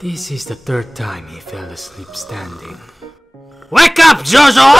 This is the third time he fell asleep standing. Wake up, Jojo!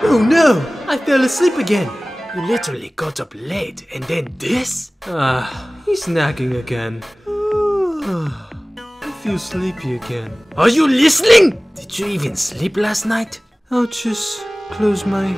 Oh no! I fell asleep again! You literally got up late and then this? Ah, he's nagging again. I feel sleepy again. Are you listening? Did you even sleep last night? I'll just close my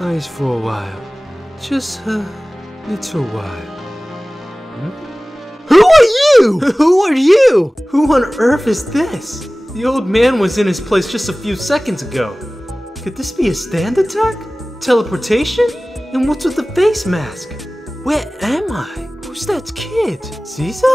eyes for a while. Just a little while. Are you? Who are you? Who on earth is this? The old man was in his place just a few seconds ago. Could this be a stand attack? Teleportation? And what's with the face mask? Where am I? Who's that kid? Caesar?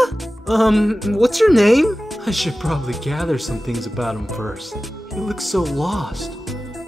Um, what's your name? I should probably gather some things about him first. He looks so lost.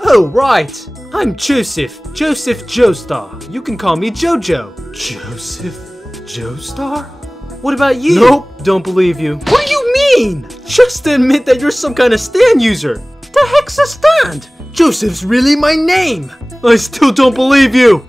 Oh, right! I'm Joseph, Joseph Joestar. You can call me Jojo. Joseph Joestar? What about you? Nope, don't believe you. What do you mean? Just admit that you're some kind of stand user. The heck's a stand? Joseph's really my name. I still don't believe you.